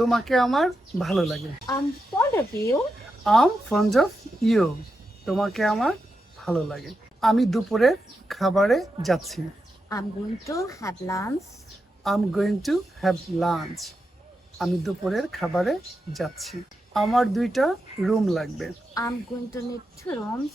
তোমাকে আমার ভালো লাগে। I'm fond of you. I'm fond of you তোমাকে আমার ভালো লাগে। আমি দুপুরের খাবারে যাচ্ছি। I'm going to have lunch. I'm going to have lunch আমি দুপুরের খাবারে যাচ্ছি। আমার দুইটা রুম লাগবে। I'm going to need two rooms.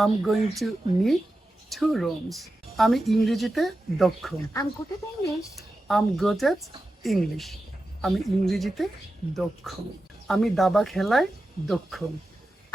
I'm going to need two rooms আমি ইংরেজিতে দক্ষ। I'm good at I'm good at English আমি ইংরেজিতে দক্ষ। আমি দাবা খেলায় দক্ষ।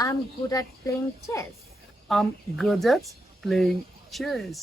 I'm good at playing chess. I'm good at playing chess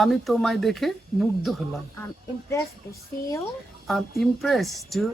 আমি তোমায় দেখে মুগ্ধ হলাম। I'm impressed to see you. I'm impress to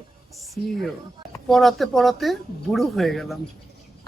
see you পড়াতে পড়াতে বুড়ো হয়ে গেলাম।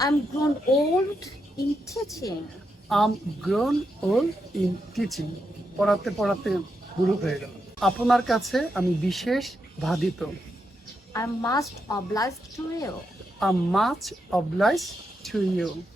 I'm grown old in teaching. I'm grown old in teaching পড়াতে পড়াতে বুড়ো হয়ে গেলাম। আপনার কাছে আমি বিশেষ বাধিত I'm much obliged to you. I'm much obliged to you.